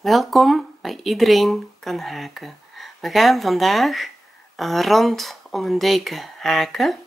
welkom bij iedereen kan haken. We gaan vandaag een rand om een deken haken.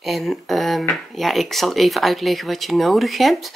En ehm, ja ik zal even uitleggen wat je nodig hebt.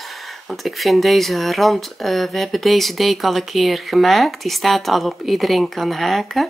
Want ik vind deze rand uh, we hebben deze deken al een keer gemaakt. Die staat al op iedereen kan haken.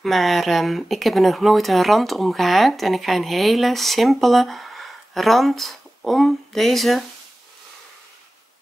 Maar um, ik heb er nog nooit een rand om gehaakt. En ik ga een hele simpele rand om deze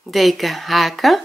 deken haken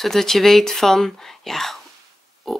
zodat je weet van ja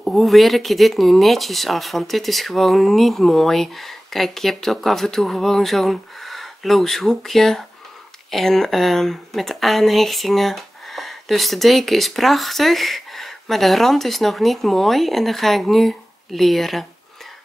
hoe werk je dit nu netjes af? Want dit is gewoon niet mooi. Kijk je hebt ook af en toe gewoon zo'n loos hoekje. En um, met de aanhechtingen dus de deken is prachtig maar de rand is nog niet mooi. En dan ga ik nu leren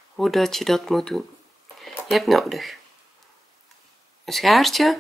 hoe dat je dat moet doen. Je hebt nodig een schaartje.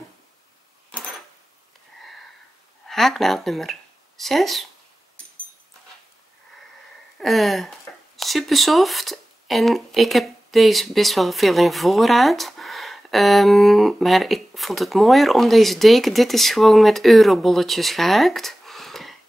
Haaknaald nummer 6 uh, super soft en ik heb deze best wel veel in voorraad. Um, maar ik vond het mooier om deze deken. Dit is gewoon met eurobolletjes gehaakt.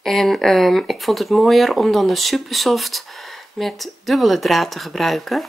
En um, ik vond het mooier om dan de super soft met dubbele draad te gebruiken.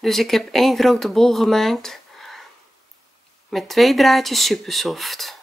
Dus ik heb één grote bol gemaakt met twee draadjes super soft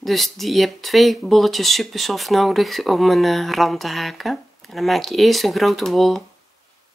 dus die, je hebt twee bolletjes super soft nodig om een uh, rand te haken en dan maak je eerst een grote bol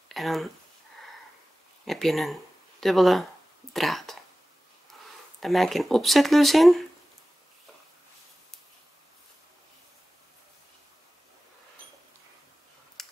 en dan heb je een dubbele draad. Dan maak je een opzetlus in.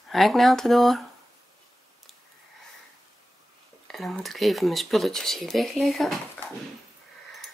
Haaknaald erdoor. En dan moet ik even mijn spulletjes hier wegleggen.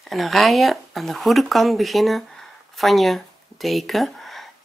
En dan ga je aan de goede kant beginnen van je deken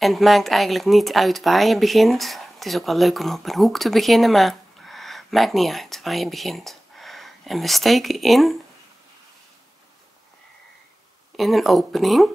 en het maakt eigenlijk niet uit waar je begint. Het is ook wel leuk om op een hoek te beginnen maar maakt niet uit waar je begint. En we steken in in een opening.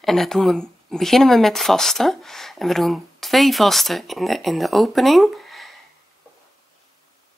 En dat doen we beginnen we met vaste en we doen twee vaste in de, in de opening.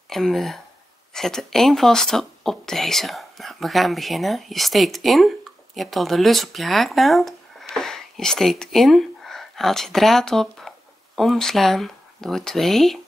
En we zetten één vaste op deze. Nou, we gaan beginnen. Je steekt in je hebt al de lus op je haaknaald. Je steekt in haalt je draad op omslaan door 2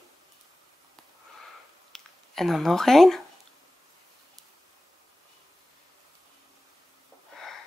en dan nog een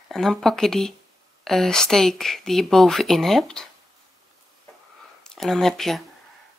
en dan pak je die uh, steek die je bovenin hebt. En dan heb je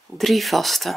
drie vaste.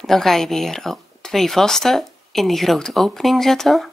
Dan ga je weer oh, twee vaste in die grote opening zetten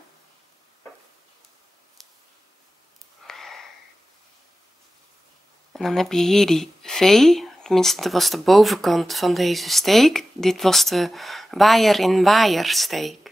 en dan heb je hier die V. Tenminste dat was de bovenkant van deze steek. Dit was de waaier in waaiersteek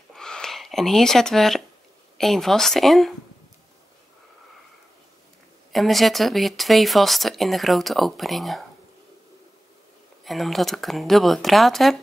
en hier zetten we er vaste in. En we zetten weer twee vaste in de grote openingen. En omdat ik een dubbele draad heb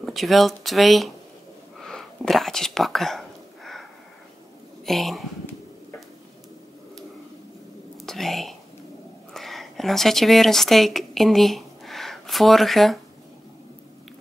moet je wel twee draadjes pakken. 1 2 en dan zet je weer een steek in die vorige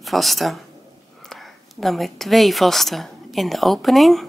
vaste. Dan weer twee vaste in de opening.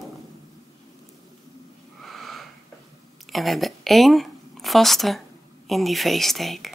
En we hebben één vaste in die v-steek.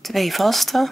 Twee vaste.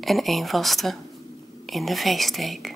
En één vaste in de v-steek.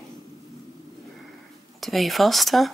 Twee vaste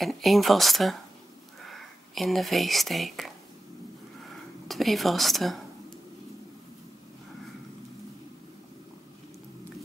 en één vaste in de v-steek. Twee vaste.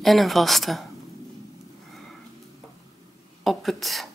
En een vaste. Op het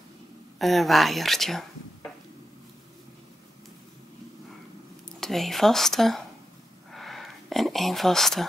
uh, waaiertje. Twee vaste en één vaste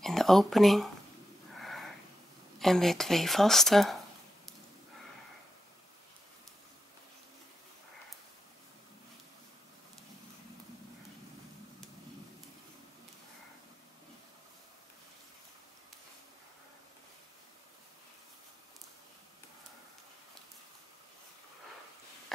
in de opening. En weer twee vaste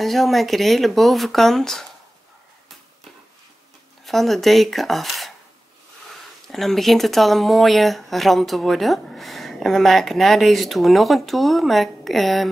en zo maak je de hele bovenkant van de deken af. En dan begint het al een mooie rand te worden. En we maken na deze toer nog een toer maar uh,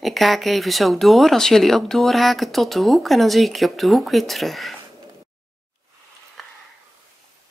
ik haak even zo door als jullie ook doorhaken tot de hoek. En dan zie ik je op de hoek weer terug.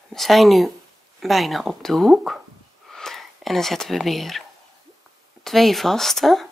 We zijn nu bijna op de hoek. En dan zetten we weer twee vaste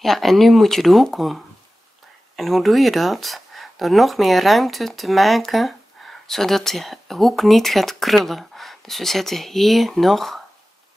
ja en nu moet je de hoek om. En hoe doe je dat? Door nog meer ruimte te maken zodat de hoek niet gaat krullen. Dus we zetten hier nog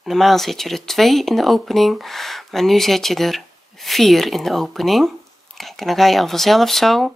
normaal zet je er 2 in de opening maar nu zet je er 4 in de opening. Kijk en dan ga je al vanzelf zo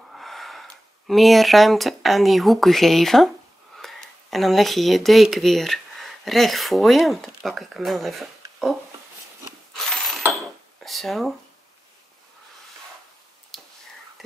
meer ruimte aan die hoeken geven. En dan leg je je deken weer recht voor je dan pak ik hem wel even op. Zo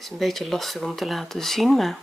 is een beetje lastig om te laten zien maar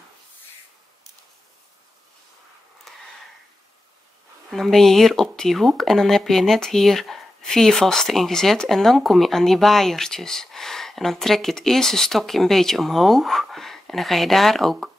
en dan ben je hier op die hoek en dan heb je net hier vier vaste ingezet en dan kom je aan die waaiertjes. En dan trek je het eerste stokje een beetje omhoog en dan ga je daar ook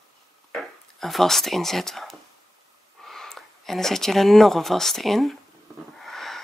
een vaste in zetten. En dan zet je er nog een vaste in.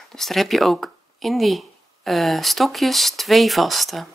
Dus daar heb je ook in die uh, stokjes twee vaste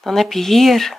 dan heb je hier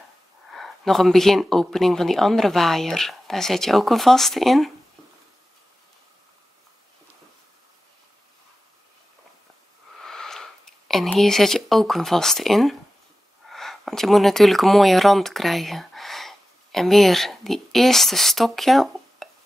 nog een beginopening van die andere waaier. Daar zet je ook een vaste in. En hier zet je ook een vaste in. Want je moet natuurlijk een mooie rand krijgen. En weer die eerste stokje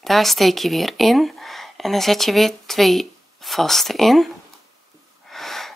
daar steek je weer in. En dan zet je weer twee vaste in.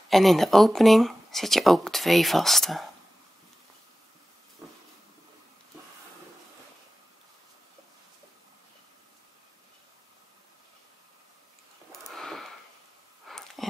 En in de opening zet je ook twee vaste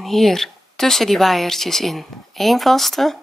hier tussen die waaiertjes in één vaste.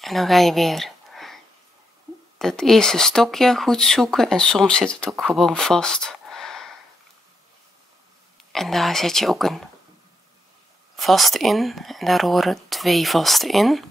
En dan ga je weer dat eerste stokje goed zoeken en soms zit het ook gewoon vast. En daar zet je ook een vaste in en daar horen twee vaste in.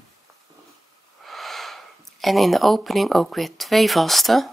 En in de opening ook weer twee vaste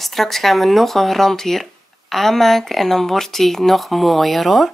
straks gaan we nog een rand hier aanmaken en dan wordt die nog mooier hoor.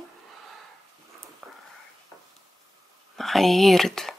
Dan ga je hier het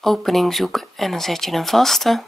opening zoeken en dan zet je een vaste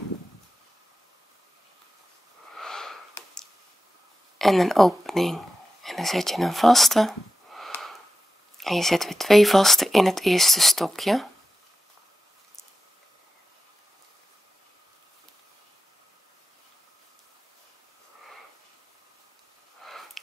en een opening. En dan zet je een vaste en je zet weer twee vaste in het eerste stokje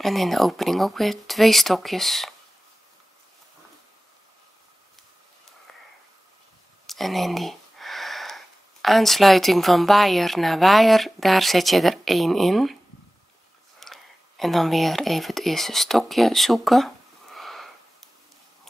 en in de opening ook weer twee stokjes. En in die aansluiting van waaier naar waaier daar zet je er één in. En dan weer even het eerste stokje zoeken.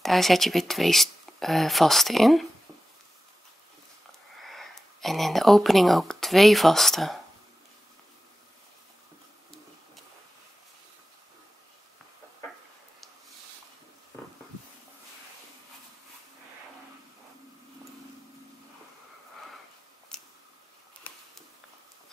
Daar zet je weer twee uh, vaste in. En in de opening ook twee vaste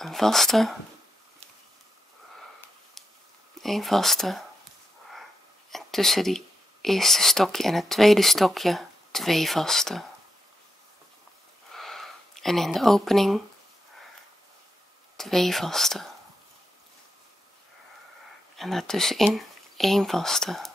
een vaste. Een vaste. En tussen die eerste stokje en het tweede stokje twee vaste. En in de opening twee vaste. En daartussenin één vaste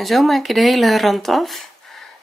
en zo maak je de hele rand af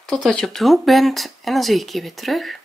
totdat je op de hoek bent en dan zie ik je weer terug.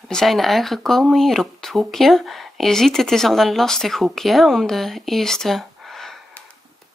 We zijn aangekomen hier op het hoekje. En je ziet het is al een lastig hoekje om de eerste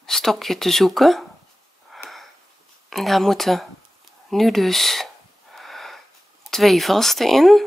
stokje te zoeken. En daar moeten nu dus twee vaste in.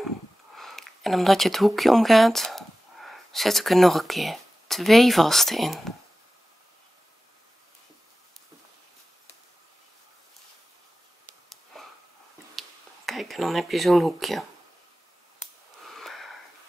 En omdat je het hoekje omgaat zet ik er nog een keer twee vaste in kijk en dan heb je zo'n hoekje.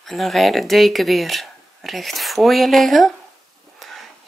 En dan ga je de deken weer recht voor je leggen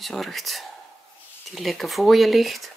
je zorgt die lekker voor je ligt.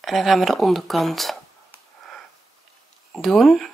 En dan gaan we de onderkant doen.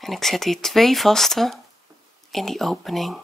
En ik zet hier twee vaste in die opening.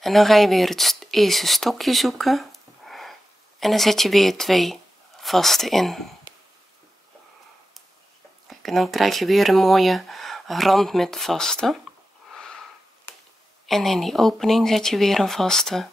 En dan ga je weer het eerste stokje zoeken. En dan zet je weer twee vaste in en dan krijg je weer een mooie rand met vaste. En in die opening zet je weer een vaste.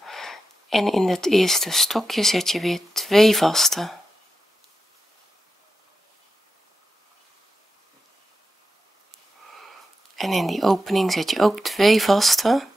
En in het eerste stokje zet je weer twee vaste. En in die opening zet je ook twee vaste.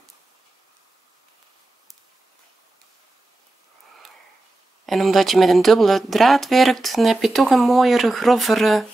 En omdat je met een dubbele draad werkt dan heb je toch een mooiere grovere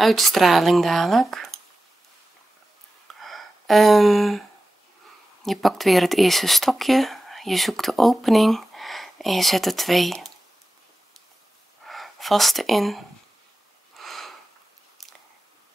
uitstraling dadelijk. Um, je pakt weer het eerste stokje je zoekt de opening en je zet er twee vaste in.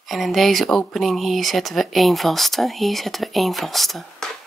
En in deze opening hier zetten we één vaste hier zetten we één vaste. Ik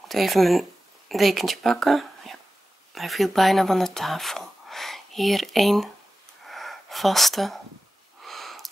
moet even mijn dekentje pakken. Ja, hij viel bijna van de tafel. Hier één vaste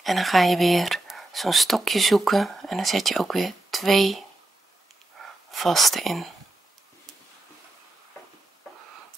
en dan ga je weer zo'n stokje zoeken en dan zet je ook weer twee vaste in.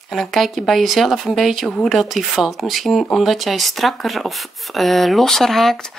En dan kijk je bij jezelf een beetje hoe dat die valt. Misschien omdat jij strakker of uh, losser haakt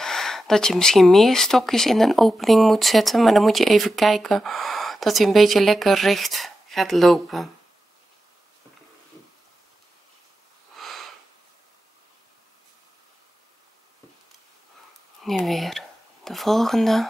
dat je misschien meer stokjes in een opening moet zetten. Maar dan moet je even kijken dat hij een beetje lekker recht gaat lopen nu weer de volgende.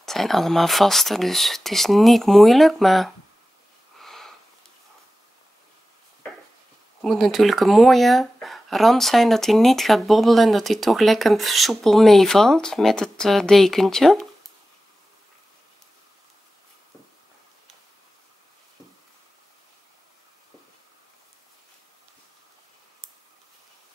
Het zijn allemaal vaste dus het is niet moeilijk maar het moet natuurlijk een mooie rand zijn dat hij niet gaat bobbelen dat hij toch lekker soepel meevalt met het uh, dekentje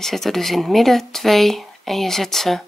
je zet er dus in het midden twee en je zet ze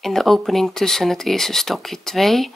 in de opening tussen het eerste stokje 2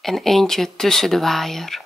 en eentje tussen de waaier.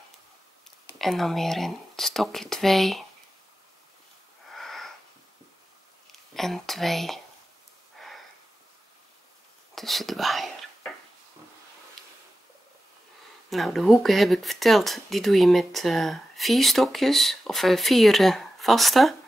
En dan weer in stokje 2 en 2 tussen de waaier. Nou de hoeken heb ik verteld die doe je met uh, vier stokjes of uh, vier uh, vaste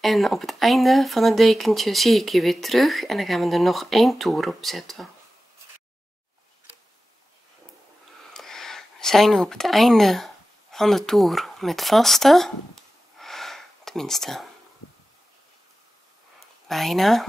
en op het einde van het dekentje zie ik je weer terug en dan gaan we er nog één toer op zetten. We zijn nu op het einde van de toer met vaste tenminste bijna.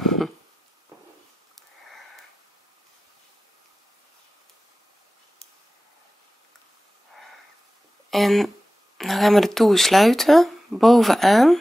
En dan gaan we de toer sluiten bovenaan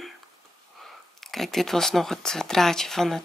kijk dit was nog het draadje van het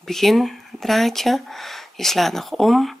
begin draadje je slaat nog om.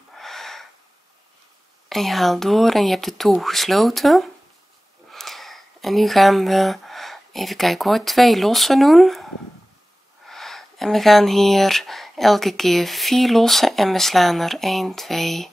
En je haalt door en je hebt de toer gesloten. En nu gaan we even kijken hoor. Twee lossen doen. En we gaan hier elke keer vier lossen en we slaan er 1 2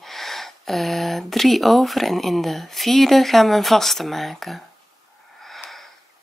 uh, 3 over. En in de vierde gaan we een vaste maken.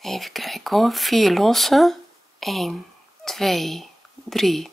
Even kijken hoor. 4 lossen 1 2 3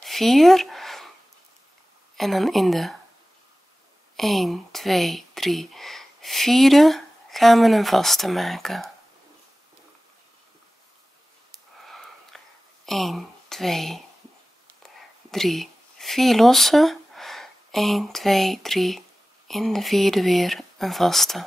4 en dan in de 1 2 3 vierde gaan we een vaste maken. 1 2 3 4 losse 1 2 3 in de vierde weer een vaste.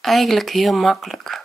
Eigenlijk heel makkelijk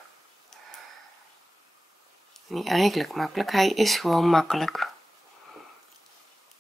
niet eigenlijk makkelijk. Hij is gewoon makkelijk.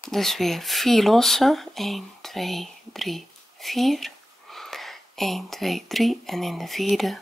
Dus weer 4 lossen. 1 2 3 4 1 2 3 en in de vierde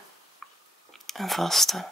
een vaste.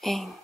1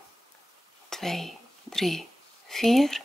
2 3 4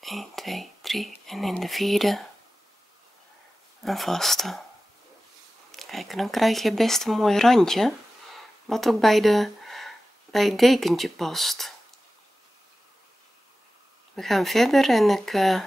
1 2 3 en in de vierde een vaste. Kijk dan krijg je best een mooi randje wat ook bij de bij het dekentje past. We gaan verder en ik, uh,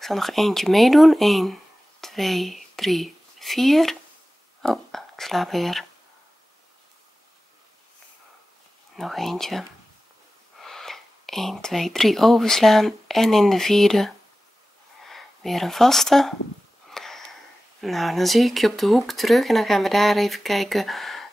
zal nog eentje meedoen. 1 2 3 4 oh ik sla weer. Nog eentje. 1 2 3 overslaan en in de vierde weer een vaste nou dan zie ik je op de hoek terug en dan gaan we daar even kijken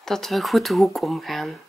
dat we goed de hoek omgaan.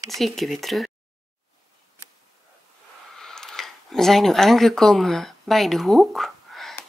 Dan zie ik je weer terug. We zijn nu aangekomen bij de hoek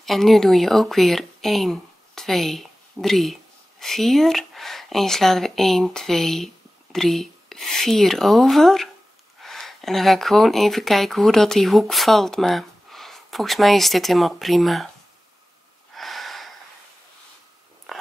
en nu doe je ook weer 1 2 3 4 en je slaat weer 1 2 3 4 over. En dan ga ik gewoon even kijken hoe dat die hoek valt maar volgens mij is dit helemaal prima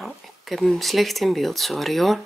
oh, ik heb hem slecht in beeld sorry hoor.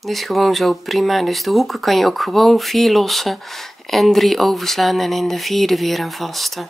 Dit is gewoon zo prima. Dus de hoeken kan je ook gewoon vier lossen en 3 overslaan en in de vierde weer een vaste.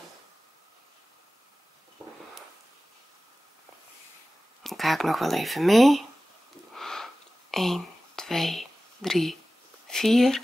Ik haak nog wel even mee. 1 2 3 4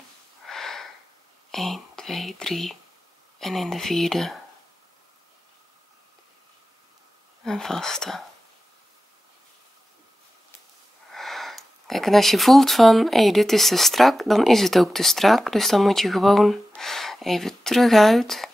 1 2 3 en in de vierde een vaste en als je voelt van hé hey, dit is te strak dan is het ook te strak. Dus dan moet je gewoon even terug uit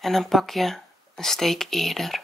en dan pak je een steek eerder.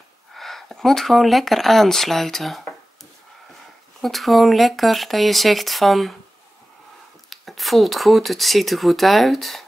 Het moet gewoon lekker aansluiten. Het moet gewoon lekker dat je zegt van het voelt goed het ziet er goed uit.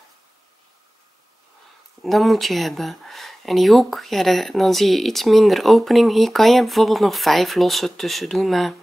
Dan moet je hebben. En die hoek ja dan zie je iets minder opening. Hier kan je bijvoorbeeld nog vijf lossen tussen doen maar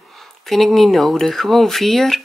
vind ik niet nodig. Gewoon vier.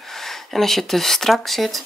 En als je te strak zit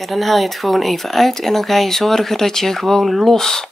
ja dan haal je het gewoon even uit en dan ga je zorgen dat je gewoon los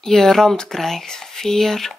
je rand krijgt. 4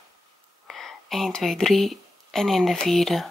1 2 3 en in de vierde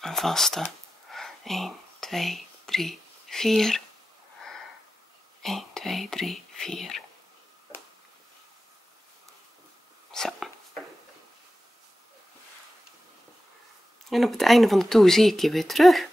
een vaste. 1 2 3 4 1 2 3 4 zo en op het einde van de toer zie ik je weer terug.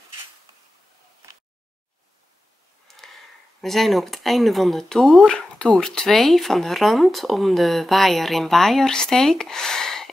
We zijn op het einde van de toer toer 2 van de rand om de waaier in waaiersteek.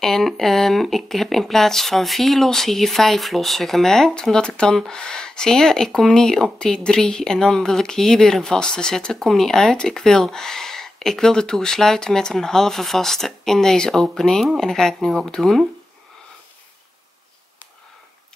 En um, ik heb in plaats van vier lossen hier vijf lossen gemaakt omdat ik dan zie je ik kom niet op die drie en dan wil ik hier weer een vaste zetten. Kom niet uit. Ik wil ik wil de toer sluiten met een halve vaste in deze opening en dat ga ik nu ook doen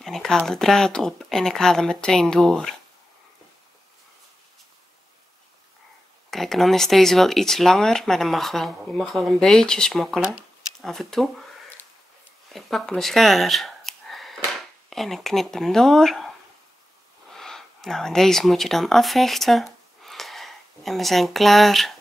en ik haal de draad op en ik haal hem meteen door. Kijk en dan is deze wel iets langer maar dat mag wel. Je mag wel een beetje smokkelen af en toe. Ik pak mijn schaar en ik knip hem door. Nou en deze moet je dan afhechten en we zijn klaar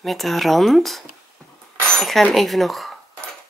met de rand. Ik ga hem even nog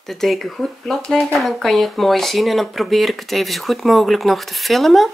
de deken goed plat leggen. Dan kan je het mooi zien en dan probeer ik het even zo goed mogelijk nog te filmen.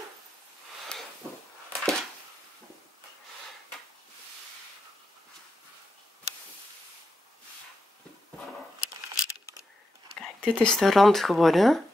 Kijk dit is de rand geworden.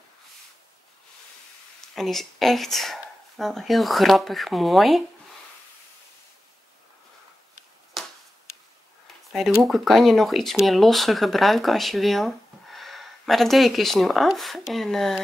En die is echt wel heel grappig mooi. Bij de hoeken kan je nog iets meer losser gebruiken als je wil maar de deken is nu af en uh,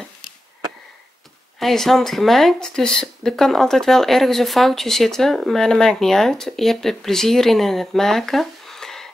hij is handgemaakt dus er kan altijd wel ergens een foutje zitten maar dat maakt niet uit. Je hebt er plezier in in het maken.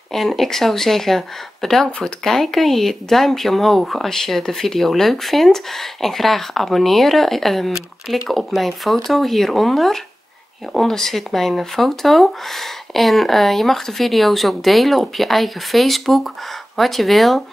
En ik zou zeggen bedankt voor het kijken. Je duimpje omhoog als je de video leuk vindt. En graag abonneren. Um, klik op mijn foto hieronder. Hieronder zit mijn foto. En eh, je mag de video's ook delen op je eigen facebook wat je wil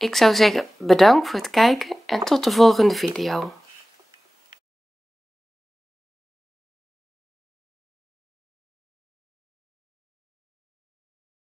ik zou zeggen bedankt voor het kijken en tot de volgende video